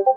고고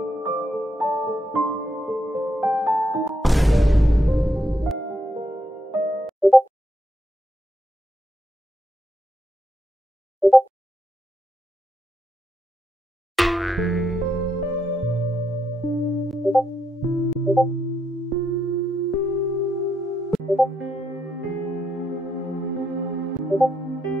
고고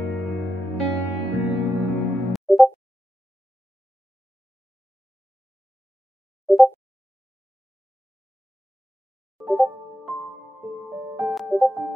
you